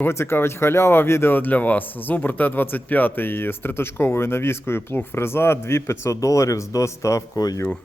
Кого цікавить халява, відео для вас. Зубр Т-25 з триточковою навіскою плуг фреза 2500 доларів з доставкою.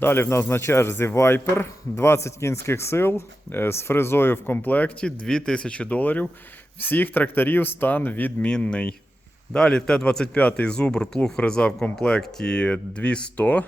Далі в нас на черзі Viper 20 кінських сил е, з фрезою в комплекті 2000 доларів. Всіх тракторів стан відмінний. Далі Т-25 Зубр плуг фреза в комплекті 200.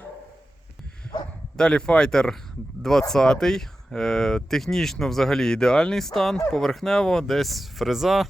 Далі Fighter 20. Е, технічно взагалі ідеальний стан. Поверхнево, десь фреза,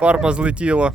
фарба злетіла.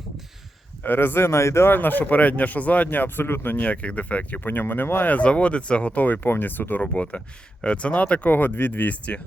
Резина ідеальна, що передня, що задня, абсолютно ніяких дефектів по ньому немає. Заводиться, готовий повністю до роботи. Е, Ціна такого 2200.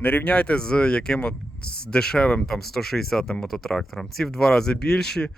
Не рівняйте з яким з дешевим там 160 мототрактором. Ці в два рази більші,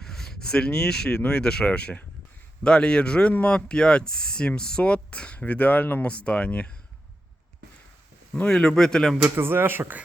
сильніші, ну і дешевші. Далі є Джинма 5700 в ідеальному стані. Ну і любителям ДТЗ-шок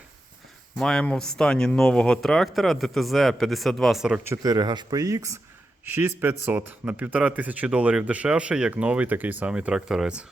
маємо в стані нового трактора DTZ 5244 HPX 6500 на 1500 доларів дешевше, як новий такий самий тракторець.